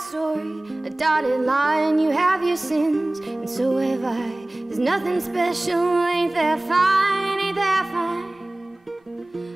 story, a dotted line. You have your sins, and so have I. There's nothing special, ain't that fine, ain't that fine?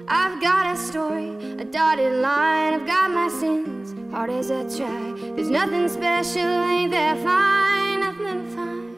I've got a story, a dotted line. I've got my sins, hard as I try. There's nothing special, ain't that fine, nothing fine,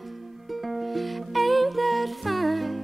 ain't that fine?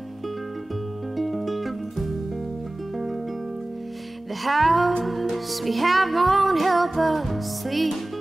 The house we have won't help us sleep.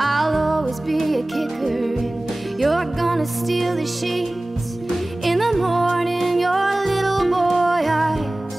I'll always be a kicker, and you're gonna steal the sheets in the morning. Your little boy eyes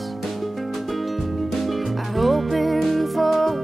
are open for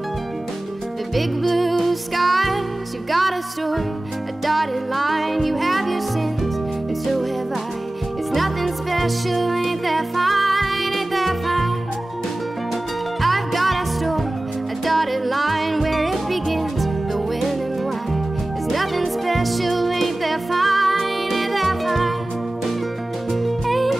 the big blue skies. You've got a story, a dotted line. You have your sins, and so have I. It's nothing special, ain't that fine?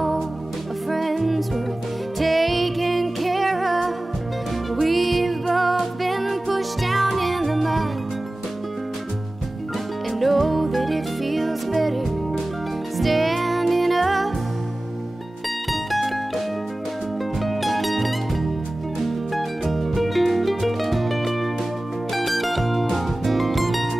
A friend's worth taking care of. We've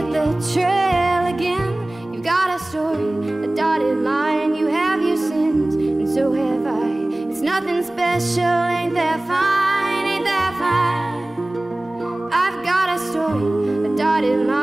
hit the trail again. You've got a story, a dotted line. You have your sins, and so have I. It's nothing special, ain't that fine? Ain't that fine? I've got a story, a dotted line.